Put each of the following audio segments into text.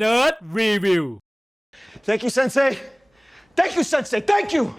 Nerd Review Thank you, Sensei. Thank you, Sensei. Thank you.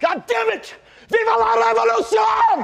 God damn it! Viva la revolution!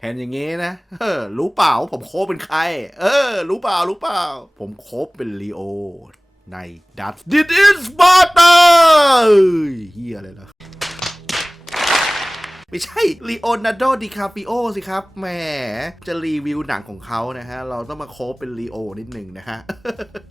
เห็นอย่างงี้นะ เออ รู้เปล่าว่าผมโคบเป็นใคร เออ รู้เปล่า รู้เปล่า ผมโคบเป็นลีโอในดัต This is Sparta เฮียอะไรล่ะ ไม่ใช่ลีโอนาร์โดดิคาปิโอสิครับแหมจะรีวิวหนังของเขานะฮะ เราต้องมาโคบเป็นลีโอนิดหนึ่งนะฮะ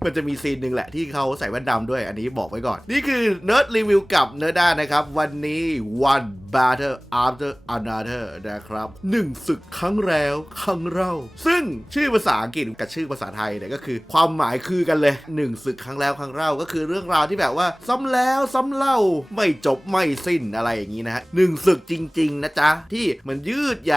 มันจะมีซีนหนึ่งแหละที่เขาใส่แว่นดำด้วยอันนี้บอกไว้ก่อน นี่คือเนิร์ดรีวิวกับเนิร์ด้านะครับ วันนี้วัน battle after another นะครับหนึ่งศึกครั้งแล้วครั้งเล่า ซึ่งชื่อภาษาอังกฤษกับชื่อภาษาไทยเนี่ยก็คือ ความหมายคือกันเลยหนึ่งศึกครั้งแล้วครั้งเล่าก็คือเรื่องราวที่แบบว่าซ้ำแล้วซ้ำเล่าไม่จบไม่สิ้นอะไรอย่างนี้นะฮะหนึ่งศึกจริง ๆ นะจ๊ะ ที่มันยืดย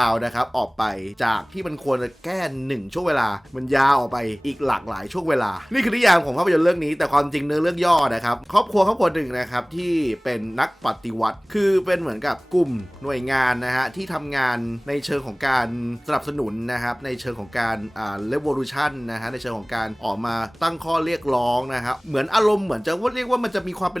าวนะครับออกไปจากที่มันควรจะแก้หนึ่งช่วงเวลา มันยาวออกไปอีกหลากหลายช่วงเวลา นี่คือนิยามของภาพยนตร์เรื่องนี้ แต่ความจริงเนื้อเรื่องย่อนะครับครอบครัวครอบครัวหนึ่งนะครับที่เป็นนักปฏิวัติ คือเป็นเหมือนกับกลุ่มหน่วยงานนะฮะที่ทำงานในเชิงของการสนับสนุนนะครับในเชิงของการอ่า revolution นะฮะในเชิงของการออกมาตั้งข้อเรียกร้องนะครับเหมือนอารมณ์เหมือนจะว่าเรียกว่ามันจะมีความเป็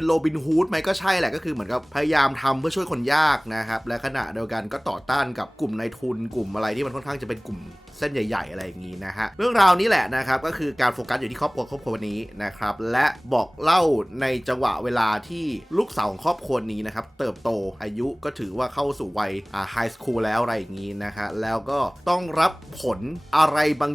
นโรบินฮูดไหมก็ใช่แหละก็คือเหมือนกับพยายามทำเพื่อช่วยคนยากนะครับและขณะเดียวกันก็ต่อต้านกับกลุ่มนายทุนกลุ่มอะไรที่มันค่อนข้างจะเป็นกลุ่ม เส้นใหญ่ ๆ อะไรอย่างนี้นะฮะเรื่องราวนี้แหละนะครับก็คือการโฟกัสอยู่ที่ครอบครัวครอบครัวนี้นะครับและบอกเล่าในจังหวะเวลาที่ลูกสาวของครอบครัวนี้นะครับเติบโตอายุก็ถือว่าเข้าสู่วัยอาไฮสคูลแล้วอะไรอย่างนี้นะฮะแล้วก็ต้องรับผลอะไรบาง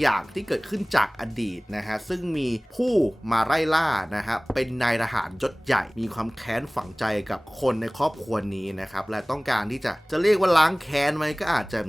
อย่างที่เกิดขึ้นจากอดีตนะฮะซึ่งมีผู้มาไล่ล่านะฮะเป็นนายทหารยศใหญ่ มีความแค้นฝังใจกับคนในครอบครัวนี้นะครับและต้องการที่จะจะเรียกว่าล้างแค้นไหมก็อาจจะ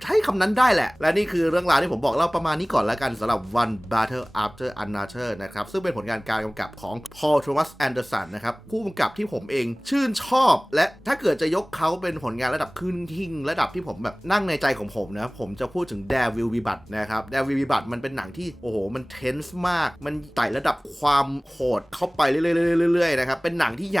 ใช้คำนั้นได้แหละ และนี่คือเรื่องราวที่ผมบอกเล่าประมาณนี้ก่อนแล้วกันสำหรับ One Battle After Another นะครับ ซึ่งเป็นผลงานการกำกับของ Paul Thomas Anderson นะครับ ผู้กำกับที่ผมเองชื่นชอบ และถ้าเกิดจะยกเขาเป็นผลงานระดับขึ้นทิงระดับที่ผมแบบนั่งในใจของผมนะ ผมจะพูดถึง Dare Will Be But นะครับ Dare Will Be But มันเป็นหนังที่ โอ้โห มันเทนส์มาก มันไต่ระดับความโหดเข้าไปเรื่อยๆๆๆๆนะครับ เป็นหนังที่ย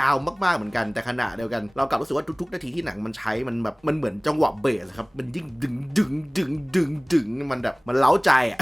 าวมากๆเหมือนกันแต่ขณะเดียวกัน เรากลับรู้สึกว่าทุกๆนาทีที่หนังมันใช้มันแบบมันเหมือนจังหวะเบสครับมันยิ่งดึงดึงดึงดึงดึง มันแบบมันเล้าใจอะ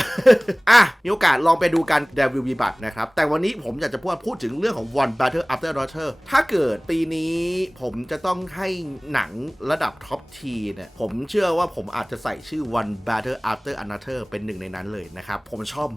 อะมีโอกาสลองไปดูกัน There Will Be But นะครับ แต่วันนี้ผมอยากจะพูดพูดถึงเรื่องของ One Battle After Another ถ้าเกิดปีนี้ผมจะต้องให้หนังระดับท็อปทีเนี่ยผมเชื่อว่าผมอาจจะใส่ชื่อ One Battle After Another เป็นหนึ่งในนั้นเลยนะครับ ผมชอบ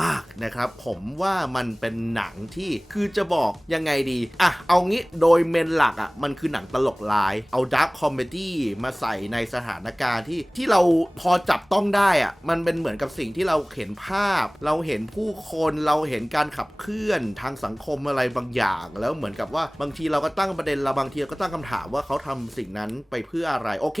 มาก ๆ นะครับ ผมว่ามันเป็นหนังที่คือจะบอกยังไงดี อะ เอางี้โดยเมนหลักอะ มันคือหนังตลกร้าย เอาดาร์คคอมเมดี้มาใส่ในสถานการณ์ที่ที่เราพอจับต้องได้อะมันเป็นเหมือนกับสิ่งที่เราเห็นภาพ เราเห็นผู้คนเราเห็นการขับเคลื่อนทางสังคมอะไรบางอย่าง แล้วเหมือนกับว่าบางทีเราก็ตั้งประเด็นเราบางทีเราก็ตั้งคำถามว่าเขาทำสิ่งนั้นไปเพื่ออะไรโอเค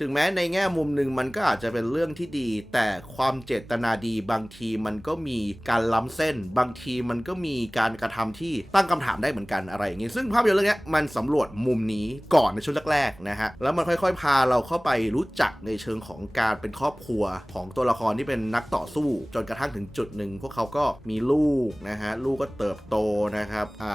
ถึงแม้ในแง่มุมหนึ่งมันก็อาจจะเป็นเรื่องที่ดี แต่ความเจตนาดีบางทีมันก็มีการล้ำเส้น บางทีมันก็มีการกระทำที่ตั้งคำถามได้เหมือนกันอะไรอย่างงี้ซึ่งภาพยนตร์เรื่องนี้มันสำรวจมุมนี้ก่อนในช่วงแรกๆนะฮะแล้วมันค่อย ๆ พาเราเข้าไปรู้จักในเชิงของการเป็นครอบครัวของตัวละครที่เป็นนักต่อสู้ จนกระทั่งถึงจุดหนึ่งพวกเขาก็มีลูกนะฮะลูกก็เติบโตนะครับอ่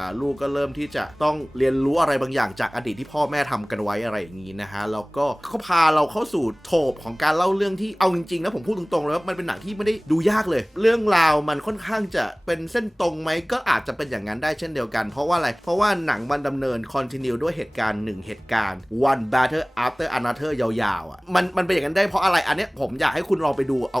าลูกก็เริ่มที่จะต้องเรียนรู้อะไรบางอย่างจากอดีตที่พ่อแม่ทำกันไว้อะไรอย่างนี้นะฮะแล้วก็เขาพาเราเข้าสู่โถบของการเล่าเรื่องที่เอาจริงๆนะผมพูดตรงๆเลยว่ามันเป็นหนังที่ไม่ได้ดูยากเลย เรื่องราวมันค่อนข้างจะเป็นเส้นตรงไหมก็อาจจะเป็นอย่างนั้นได้เช่นเดียวกัน เพราะว่าอะไรเพราะว่าหนังมันดำเนินคอนติเนียด้วยเหตุการณ์หนึ่งเหตุการณ์ one battle after another ยาวๆอะมันมันเป็นอย่างนั้นได้เพราะอะไรอันนี้ผมอยากให้คุณลองไปดูเอา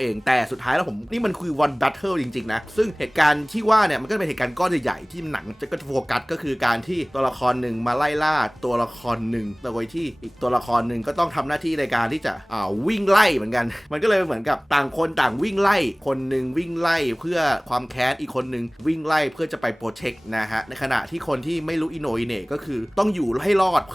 เองแต่สุดท้ายแล้วผมนี่มันคือ one battle จริง ๆ นะ ซึ่งเหตุการณ์ที่ว่าเนี่ยมันก็เป็นเหตุการณ์ก้อนใหญ่ๆที่หนังจะก็โฟกัสก็คือการที่ตัวละครหนึ่งมาไล่ล่าตัวละครหนึ่งโดยที่อีกตัวละครหนึ่งก็ต้องทำหน้าที่ในการที่จะอ่าวิ่งไล่เหมือนกัน มันก็เลยเหมือนกับต่างคนต่างวิ่งไล่คนหนึ่งวิ่งไล่เพื่อความแค้นอีกคนหนึ่งวิ่งไล่เพื่อจะไปโปรเทคนะฮะในขณะที่คนที่ไม่รู้อิโนอิเน่ก็คือต้องอยู่ให้รอดเ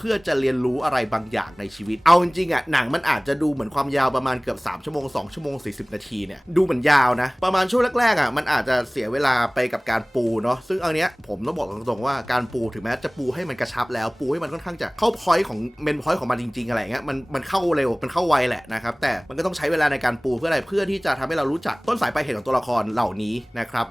พื่อจะเรียนรู้อะไรบางอย่างในชีวิต เอาจริงๆอะหนังมันอาจจะดูเหมือนความยาวประมาณเกือบ3ชั่วโมง2ชั่วโมง40 นาทีเนี่ยดูเหมือนยาวนะ ประมาณช่วงแรกๆอะมันอาจจะเสียเวลาไปกับการปูเนาะซึ่งเอาเนี้ยผมต้องบอกตรงๆว่าการปูถึงแม้จะปูให้มันกระชับแล้วปูให้มันค่อนข้างจะเข้าพอยต์ของเมนพอยต์ของมันจริงๆอะไรเงี้ยมันมันเข้าเร็วมันเข้าไวแหละนะครับแต่มันก็ต้องใช้เวลาในการปูเพื่ออะไรเพื่อที่จะทำให้เรารู้จักต้นสายปลายเหตุของตัวละครเหล่านี้นะครับ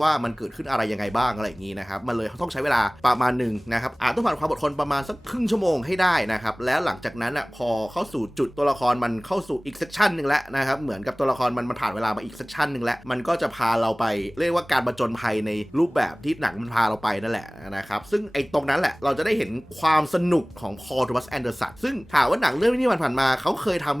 ว่ามันเกิดขึ้นอะไรยังไงบ้างอะไรอย่างนี้นะครับมันเลยต้องใช้เวลาประมาณหนึ่งนะครับอาจต้องผ่านความอดทนประมาณสักครึ่งชั่วโมงให้ได้นะครับแล้วหลังจากนั้นอะพอเข้าสู่จุดตัวละครมันเข้าสู่อีกเซกชันหนึ่งแล้วนะครับเหมือนกับตัวละครมันมันผ่านเวลามาอีกเซกชั่นหนึ่งแล้ว มันก็จะพาเราไปเรียกว่าการประจนภัยในรูปแบบที่หนังมันพาเราไปนั่นแหละนะครับ ซึ่งไอ้ตรงนั้นแหละเราจะได้เห็นความสนุกของพอลทมัสแอนเดอร์สันซึ่งถามว่าหนังเรื่องนี้มันผ่านมาเขาเคยทำใ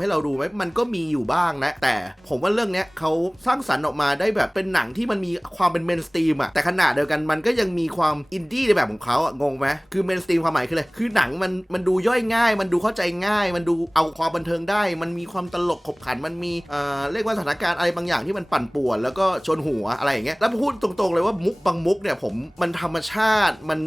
ห้เราดูไหมมันก็มีอยู่บ้างนะ แต่ผมว่าเรื่องเนี้ยเขาสร้างสรรค์ออกมาได้แบบเป็นหนังที่มันมีความเป็นเมนสตรีมอะแต่ขนาดเดียวกันมันก็ยังมีความอินดี้ในแบบของเขาอะงงไหมคือเมนสตรีมความหมายคืออะไรคือหนังมันมันดูย่อยง่าย มันดูเข้าใจง่าย มันดูเอาความบันเทิงได้ มันมีความตลกขบขันมันมีเอ่อเรียกว่าถานการณ์อะไรบางอย่างที่มันปั่นป่วน แล้วก็ชนหัวอะไรอย่างเงี้ยแล้วพูดตรงๆเลยว่ามุกบางมุกเนี่ยผมมันธรรมชาติมัน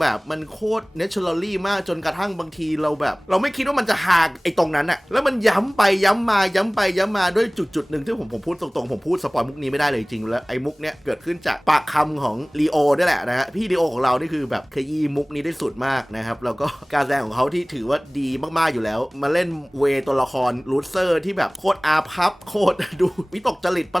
แบบมันโคตรเนเชอรัลลี่มากจนกระทั่งบางทีเราแบบ เราไม่คิดว่ามันจะหากไอ้ตรงนั้นอะแล้วมันย้ำไปย้ำมาย้ำไปย้ำมาด้วยจุดจุดหนึ่งที่ผมผมพูดตรงๆผมพูดสปอยมุกนี้ไม่ได้เลยจริงๆแล้วไอ้มุกเนี้ยเกิดขึ้นจากปากคำของลีโอนี่แหละนะฮะพี่ลีโอของเรานี่คือแบบขยี้มุกนี้ได้สุดมากนะครับแล้วก็การแสดงของเขาที่ถือว่าดีมากๆอยู่แล้ว มาเล่นเวตัวละครลูเซอร์ที่แบบโคตรอาพับโคตรดูวิตกจริตปร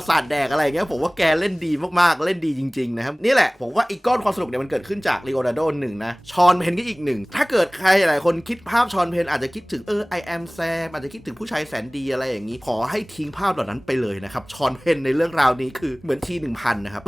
ะสาทแดกอะไรเงี้ยผมว่าแกเล่นดีมากๆ เล่นดีจริงๆนะครับนี่แหละผมว่าอีกก้อนความสนุกเนี่ยมันเกิดขึ้นจากลีโอนาร์โดหนึ่งนะชอนเพนก็อีกหนึ่งถ้าเกิดใครหลายคนคิดภาพชอนเพนอาจจะคิดถึงเออไอแอมแซมอาจจะคิดถึงผู้ชายแสนดีอะไรอย่างนี้ ขอให้ทิ้งภาพเหล่านั้นไปเลยนะครับชอนเพนในเรื่องราวนี้คือเหมือนทีหนึ่งพันนะครับ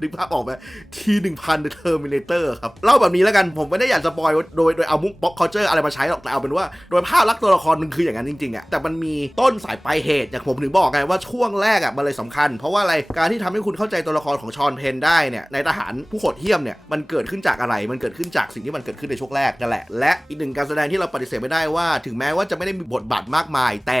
นึกภาพออกไหมทีหนึ่งพันเทอร์มินเตอร์ครับเล่าแบบนี้แล้วกันผมไม่ได้อยากจะปอยโดยโดยเอามุกป๊อปคอเจอร์อะไรมาใช้หรอกแต่เอาเป็นว่า โดยภาพลักษณ์ตัวละครมันคืออย่างนั้นจริงๆอะแต่มันมีต้นสายปลายเหตุอย่างผมถึงบอกไงว่าช่วงแรกอะมันเลยสำคัญ เพราะว่าอะไรการที่ทำให้คุณเข้าใจตัวละครของชอนเพนได้เนี่ยในทหารผู้โหดเหี้ยมเนี่ยมันเกิดขึ้นจากอะไรมันเกิดขึ้นจากสิ่งที่มันเกิดขึ้นในช่วงแรกนั่นแหละและอีกหนึ่งการแสดงที่เราปฏิเสธไม่ได้ว่า ถึงแม้ว่าจะไม่ได้มีบทบาทมากมาย แต่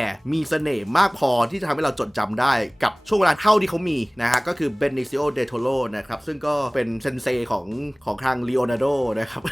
มีเสน่ห์มากพอที่จะทำให้เราจดจำได้กับช่วงเวลาเท่าที่เขามีนะฮะก็คือเบนิซิโอเดโทโ o นะครับซึ่งก็เป็นเซนเซของของทางลีโอนาร์โดนะครับ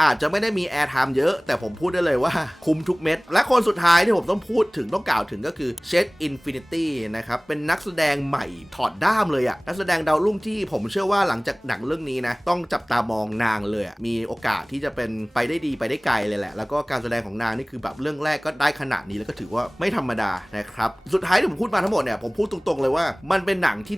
อาจจะไม่ได้มีแอร์ไทม์เยอะ แต่ผมพูดได้เลยว่าคุ้มทุกเม็ดและคนสุดท้ายที่ผมต้องพูดถึงต้องกล่าวถึงก็คือเชดอินฟินิตีนะครับเป็นนักแสดงใหม่ถอดด้ามเลยอะนักแสดงดาวรุ่งที่ผมเชื่อว่าหลังจากหนังเรื่องนี้นะต้องจับตามองนางเลยอะมีโอกาสที่จะเป็นไปได้ดีไปได้ไกลเลยแหละ แล้วก็การแสดงของนางนี่คือแบบเรื่องแรกก็ได้ขนาดนี้แล้วก็ถือว่าไม่ธรรมดานะครับสุดท้ายที่ผมพูดมาทั้งหมดเนี่ยผมพูดตรงๆเลยว่ามันเป็นหนังที่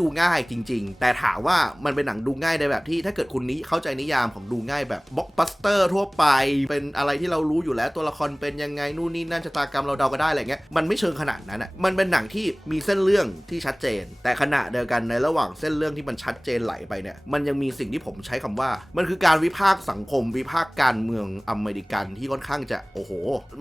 ดูง่ายจริง ๆ แต่ถามว่ามันเป็นหนังดูง่ายในแบบที่ถ้าเกิดคุณนี้เข้าใจนิยามของดูง่ายแบบบล็อกบัสเตอร์ทั่วไป เป็นอะไรที่เรารู้อยู่แล้วตัวละครเป็นยังไงนู่นนี่นั่นชะตากรรมเราเดาก็ได้อะไรเงี้ยมันไม่เชิงขนาดนั้นอะมันเป็นหนังที่มีเส้นเรื่องที่ชัดเจน แต่ขณะเดียวกันในระหว่างเส้นเรื่องที่มันชัดเจนไหลไปเนี่ยมันยังมีสิ่งที่ผมใช้คำว่า มันคือการวิพากษ์สังคม วิพากษ์การเมืองอเมริกันที่ค่อนข้างจะโอ้โห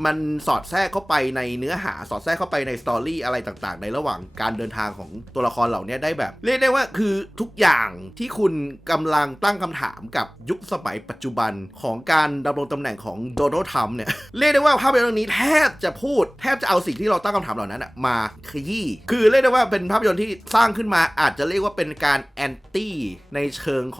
มันสอดแทรกเข้าไปในเนื้อหาสอดแทรกเข้าไปในสตอรี่อะไรต่างๆ ในระหว่างการเดินทางของตัวละครเหล่านี้ได้แบบเรียกได้ว่าคือทุกอย่างที่คุณกำลังตั้งคำถามกับยุคสมัยปัจจุบันของการดำรงตำแหน่งของโดนัลด์ทรัมป์เนี่ยเรียกได้ว่าภาพยนตร์เรื่องนี้แทบจะพูดแทบจะเอาสิ่งที่เราตั้งคำถามเหล่านั้นมาขยี้คือเรียกได้ว่าเป็นภาพยนตร์ที่สร้างขึ้นมาอาจจะเรียกว่าเป็นการแอนตี้ในเชิงข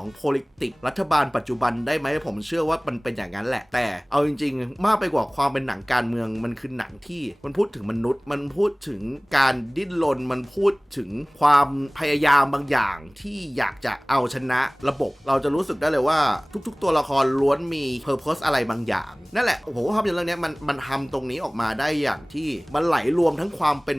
อง politics รัฐบาลปัจจุบันได้ไหมผมเชื่อว่ามันเป็นอย่างนั้นแหละ แต่เอาจริง ๆ มากไปกว่าความเป็นหนังการเมืองมันคือหนังที่มันพูดถึงมนุษย์ มันพูดถึงการดิ้นรนมันพูดถึงความพยายามบางอย่างที่อยากจะเอาชนะระบบ เราจะรู้สึกได้เลยว่าทุก ๆ ตัวละครล้วนมีเพอร์เพสอะไรบางอย่างนั่นแหละผมว่าภาพยนตร์เรื่องนี้มันมันทำตรงนี้ออกมาได้อย่างที่มันไหลรวมทั้งความเป็น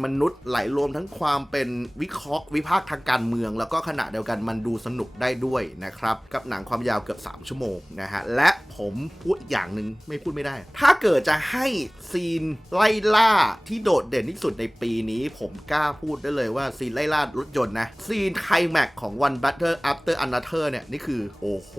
มนุษย์ไหลรวมวมทั้งความเป็นวิเคราะห์วิพากษ์ทางการเมือง แล้วก็ขณะเดียวกันมันดูสนุกได้ด้วยนะครับ กับหนังความยาวเกือบ 3 ชั่วโมงนะฮะและผมพูดอย่างหนึ่งไม่พูดไม่ได้ ถ้าเกิดจะให้ซีนไล่ล่าที่โดดเด่นที่สุดในปีนี้ ผมกล้าพูดได้เลยว่าซีนไล่ล่ารถยนต์นะ ซีนไคลแม็กของ One Battle After Another เนี่ย นี่คือ โอ้โห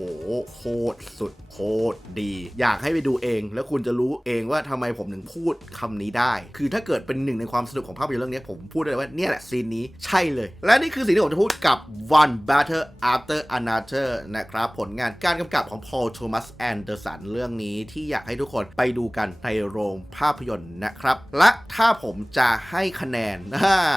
โคตรสุด โคตรดี อยากให้ไปดูเอง แล้วคุณจะรู้เองว่าทำไมผมถึงพูดคำนี้ได้ คือถ้าเกิดเป็นหนึ่งในความสนุกของภาพยนตร์เรื่องนี้ผมพูดได้เลยว่าเนี่ยแหละซีนนี้ใช่เลย และนี่คือสิ่งที่ผมจะพูดกับ One Battle After Another นะครับผลงานการกำกับของ Paul Thomas Anderson เรื่องนี้ที่อยากให้ทุกคนไปดูกันในโรงภาพยนตร์นะครับ และถ้าผมจะให้คะแนน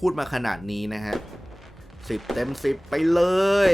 พูดมาขนาดนี้นะฮะ 10 เต็ม 10 ไปเลย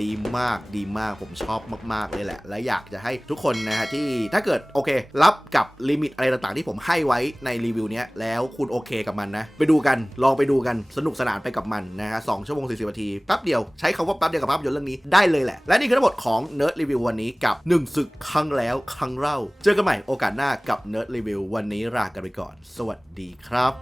ดีมากดีมากผมชอบมาก ๆ เลยแหละ และอยากจะให้ทุกคนนะฮะที่ถ้าเกิดโอเค รับกับลิมิตอะไรต่างๆ ที่ผมให้ไว้ในรีวิวนี้แล้วคุณโอเคกับมันนะ ไปดูกันลองไปดูกันสนุกสนานไปกับมันนะฮะสองชั่วโมง40นาทีแป๊บเดียวใช้คำว่าแป๊บเดียวกับภาพยนตร์เรื่องนี้ได้เลยแหละ และนี่คือทั้งหมดของ Nerd Review วันนี้กับ1ศึกครั้งแล้วครั้งเล่า เจอกันใหม่โอกาสหน้ากับ Nerd Review วันนี้ลากันไปก่อน สวัสดีครับ